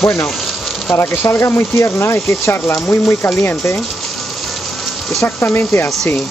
Bueno, para que salga muy tierna hay que echarla muy muy caliente. Exactamente así.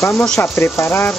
Vamos a preparar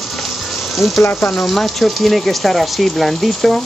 un plátano macho, tiene que estar así blandito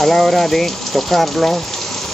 a la hora de tocarlo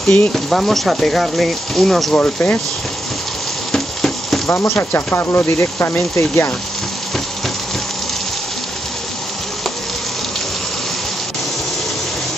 y vamos a pegarle unos golpes. Vamos a chafarlo directamente ya.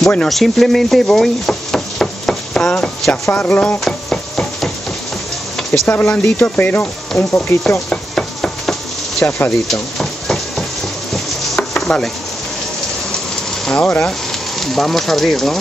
Bueno, simplemente voy a chafarlo. Está blandito, pero un poquito chafadito. Vale. Ahora vamos a abrirlo.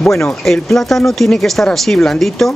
Bueno, el plátano tiene que estar así blandito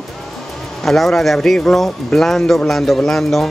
a la hora de abrirlo, blando, blando, blando,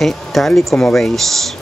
eh, tal y como veis.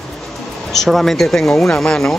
Solamente tengo una mano.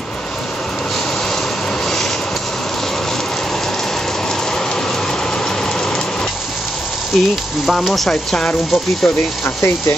Y vamos a echar un poquito de aceite.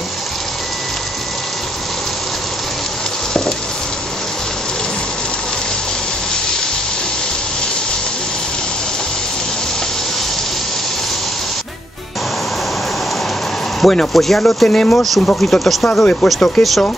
Bueno, pues ya lo tenemos un poquito tostado, he puesto queso,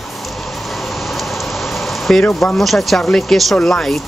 pero vamos a echarle queso light.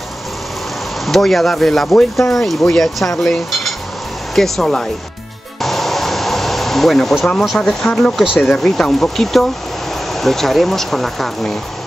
Voy a darle la vuelta y voy a echarle queso light. Bueno, pues vamos a dejarlo que se derrita un poquito, lo echaremos con la carne.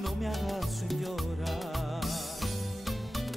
No me hagas llorar.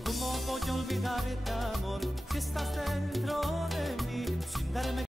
¿Cómo voy a olvidar este amor si estás dentro de mí sin darme